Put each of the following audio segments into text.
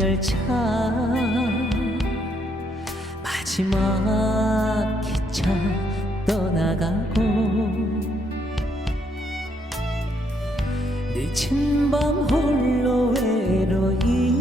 열차 마지막 기차 떠나가고 늦은 밤 홀로 외로이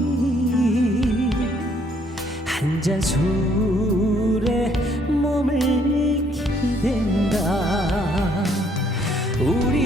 한 잔 술에 몸을 기댄다 우리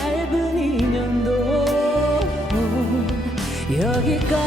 짧은 인연도 여기까지가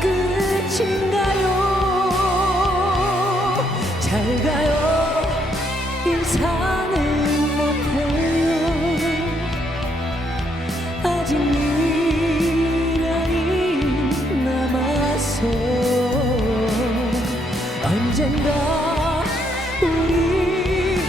끝인가요? 잘 가요. 인사는 못해요. 아직 미련이 남아서 언젠가 우리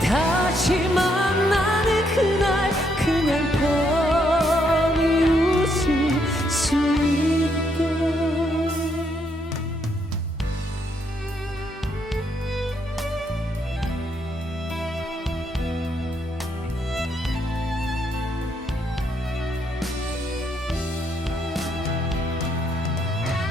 다시 만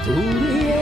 우리의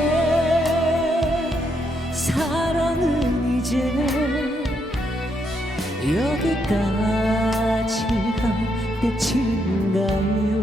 사랑은 이제 여기까지가 끝인가요?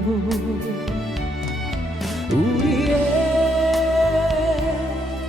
우리의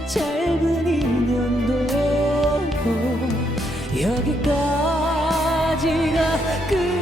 짧은 인연도 여기까지가 끝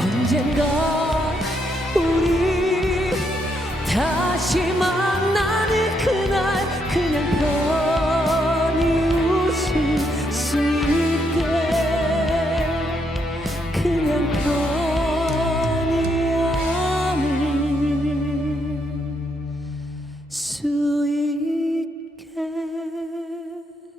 미련이 남아서 언젠가